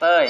เต้ย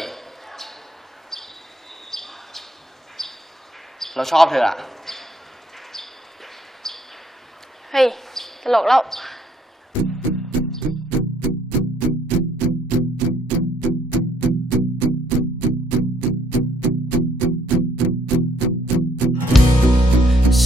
เราชอบเธออะเฮ้ย ตลกแล้ว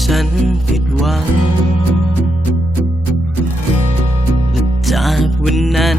ฉันผิดหวังและจากวันนั้น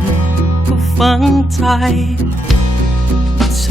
ก็ฝังใจ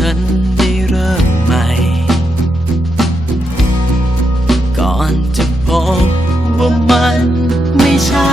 ฉันได้เริ่มใหม่ ก่อนจะพบว่ามันไม่ใช่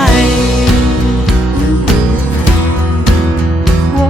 โอ้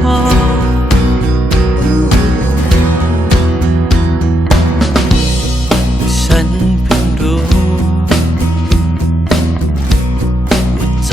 โอ้ฉันเพิ่งรู้ว่าใจ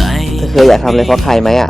เธออยากทำอะไรเพราะใครไหมอะ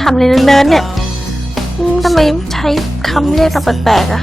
ทำเลยเนินๆเนี่ยอืมทำไมใช้คำเรียกกับแปลกๆอะ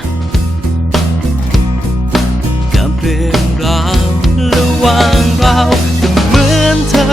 กับเรื่องราวระหว่างเราก็เหมือนเธอ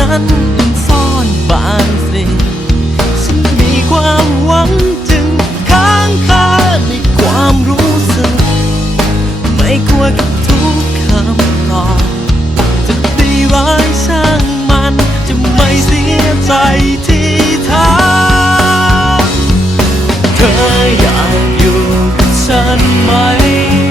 นั้น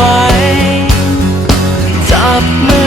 ไหม จับมือ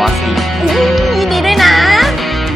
ม .4 ยินดีด้วยนะ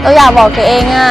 เราอยากบอกแกเองอะ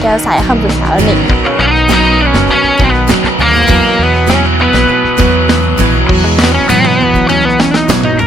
แกใส่คำปรึกษาแล้วนี่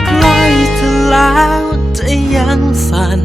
ใกล้เธอแล้วจะยังสั่น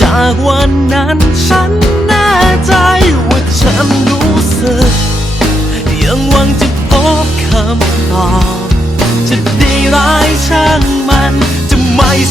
จากวันนั้นฉันแน่ใจว่าฉันรู้สึก ยังหวังจะ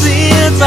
เสียใ